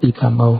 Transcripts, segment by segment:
ตีคำเอา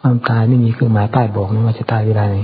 ความตายไม่มีเครื่องหมายป้ายบอกนะว่าจะตายเวลาไหน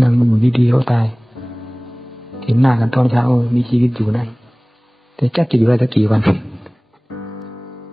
นั่งอยู่ดีๆเขาตาย เห็นหน้ากันตอนเช้ามีชีวิตอยู่นั่นแต่จะจะอยู่ได้สักกี่วัน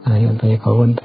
ตายกันไปเขาวนไป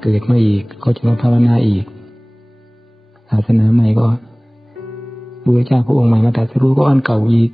เกิดมาอีกก็จะมาภาวนาอีกศาสนาใหม่ก็พระเจ้าพระองค์ใหม่มาตรัสรู้ก็อันเก่าอีก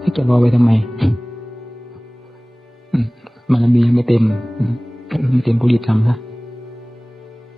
ให้จะรอไปทำไม มันมียังไม่เต็มไม่เต็มผู้รีบทำนะ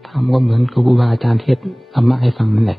ทำก็เหมือนครูบาอาจารย์เทศธรรมะให้ฟังนั่นแหละ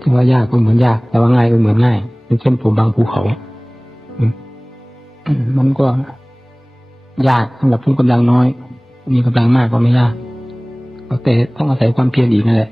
จะว่ายากก็เหมือนยาก แต่ว่าง่ายก็เหมือนง่ายเป็นเช่นผมบางภูเขามันก็ยากสำหรับผู้กำลังน้อย มีกำลังมากก็ไม่ยากแต่ต้องอาศัยความเพียรอีกนั่นแหละ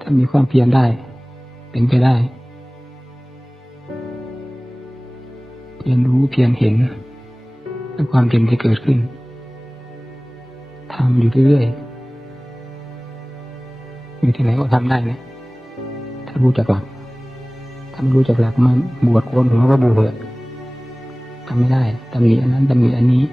ถ้ามีความเพียรได้ เป็นไปได้ เพียรรู้เพียรเห็นแล้วความเพียรจะเกิดขึ้นทำอยู่เรื่อยๆอยู่ที่ไหนก็ทำได้นะถ้ารู้จักหลักถ้าไม่รู้จักหลักมาบวชโกนหัวก็บวชทำไม่ได้ตำหนิอันนั้นตำหนิอันนี้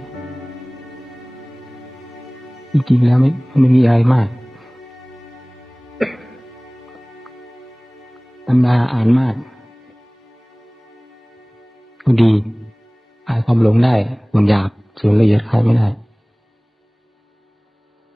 จริงๆแล้วไม่ไม่มีอะไรมากตำราอ่านมาก ก็ดีอานความหลงได้ส่วนหยาบส่วนละเอียดคลายไม่ได้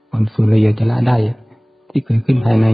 ส่วนส่วนละเอียดจะละได้ ที่เกิดขึ้นภายใน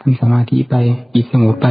ทำสมาธิไปจิตสงบไป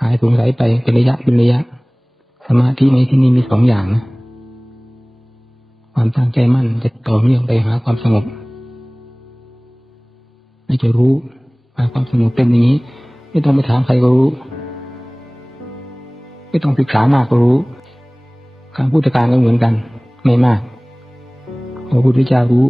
หายสงสัยไปเป็นระยะเป็นระยะ สมาธิในที่นี้มีสองอย่างนะความตั้งใจมั่นจะต่อเนื่องไปหาความสงบไม่จะรู้ว่าความสงบเป็นอย่างนี้ ไม่ต้องไปถามใครก็รู้ ไม่ต้องศึกษามากก็รู้การพูดการก็เหมือนกัน ไม่มากพระพุทธเจ้ารู้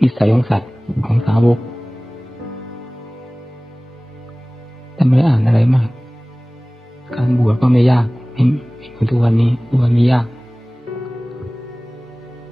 นิสัยของสัตว์ของสาวกแต่ไม่ได้อ่านอะไรมาก การบวชก็ไม่ยากไม่เหมือนทุกวันนี้ทุกวันนี้ยาก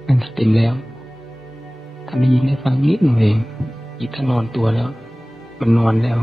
มันเต็มแล้วถ้าไม่ยินได้ฟังนิดหน่อยเองจิตถ้านอนตัวแล้ว มันนอนแล้ว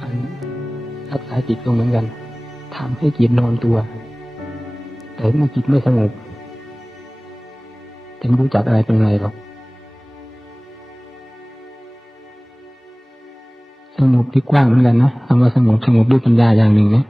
การ รักษาจิตก็เหมือนกันทำให้จิตนอนตัว แต่เมื่อจิตไม่สงบจะรู้จักอะไรเป็นไรหรอกสงบที่กว้างเหมือนกันนะคำว่าสงบสงบด้วยปัญญาอย่างหนึ่งนะ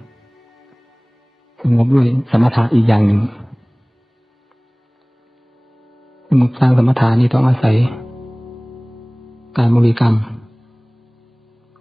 สงบด้วยสมถะอีกอย่างหนึ่งสงบสร้างสมถะนี่ต้องอาศัย การบริกรรม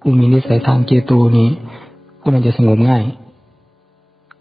ผู้มีนิสัยทางเจโตนี้ มันจะสงบง่าย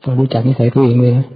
ต้องรู้จักนิสัยตัวเองเลยนะ